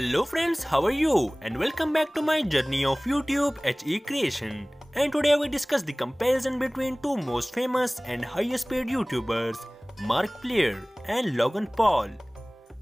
Hello friends, how are you? And welcome back to my journey of YouTube HE creation. And today we discuss the comparison between two most famous and highest paid YouTubers, Mark Markiplier and Logan Paul.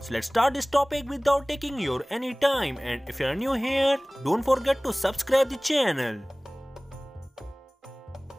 So let's start this topic without taking your any time and if you are new here, don't forget to subscribe the channel.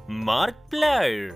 Mark Markiplier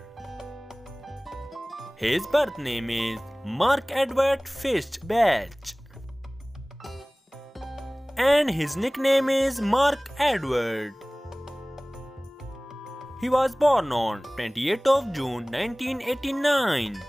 His birth name is Mark Edward Fischbach and his nickname is Mark Edward. He was born on 28th of June 1989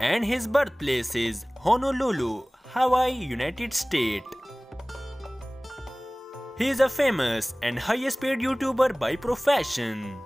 and his birthplace is Honolulu, Hawaii, United States. He is a famous and highest paid YouTuber by profession.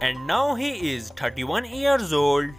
And now he is 31 years old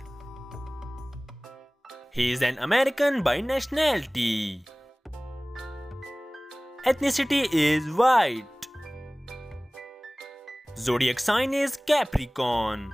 he is an American by nationality. Ethnicity is white. Zodiac sign is Capricorn.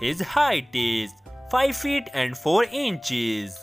His height is 5 feet and 4 inches.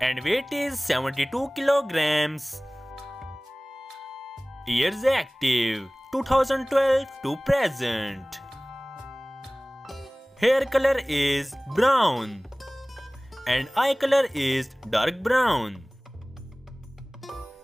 And weight is 72 kilograms. Years active 2012 to present. Hair color is brown and eye color is dark brown.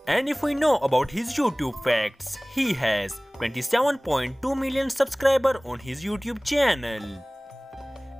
And if we know about his YouTube facts, he has 27.2 million subscribers on his YouTube channel.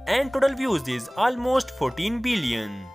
And total views is almost 14 billion.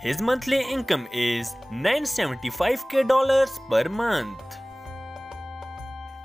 His monthly income is 975k dollars per month.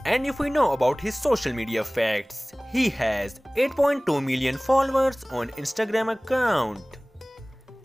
And if we know about his social media facts, he has 8.2 million followers on Instagram account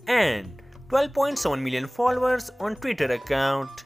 and 12.7 million followers on Twitter account.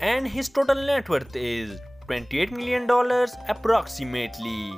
And his total net worth is 28 million dollars approximately.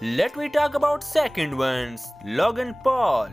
Let me talk about second ones, Logan Paul.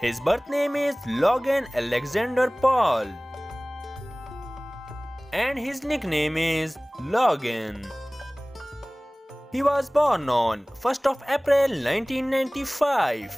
His birth name is Logan Alexander Paul and his nickname is Logan. He was born on 1st of April 1995.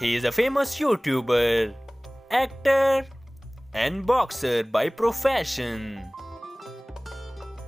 He is a famous YouTuber, actor, and boxer by profession.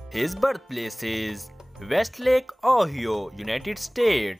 His birthplace is Westlake, Ohio, United States.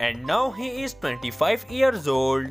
And now he is 25 years old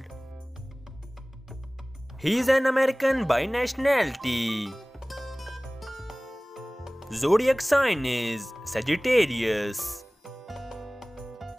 he is an American by nationality. Zodiac sign is Sagittarius.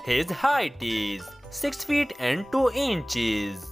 His height is 6 feet and 2 inches.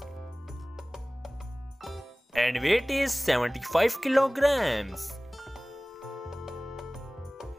And weight is 75 kilograms.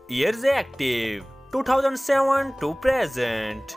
Years active 2007 to present.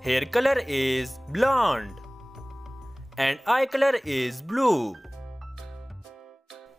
Hair color is blonde and eye color is blue.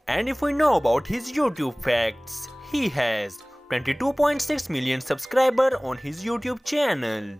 And if we know about his YouTube facts, he has 22.6 million subscribers on his YouTube channel.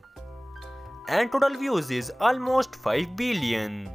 And total views is almost 5 billion.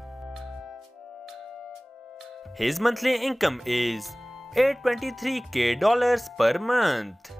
His monthly income is 823k dollars per month.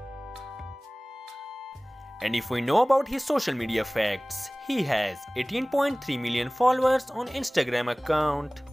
And if we know about his social media facts, he has 18.3 million followers on Instagram account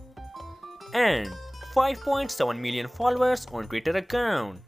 and 5.7 million followers on Twitter account.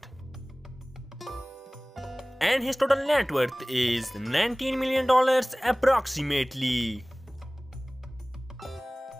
And his total net worth is 19 million dollars approximately.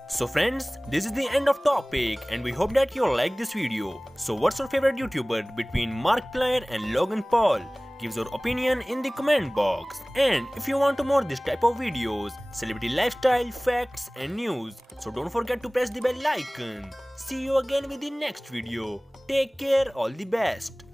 So friends, this is the end of topic and we hope that you like this video. So what's your favorite YouTuber between Markiplier and Logan Paul? Give your opinion in the comment box. And if you want more this type of videos, celebrity lifestyle, facts and news, so don't forget to press the bell icon. See you again with the next video. Take care, all the best.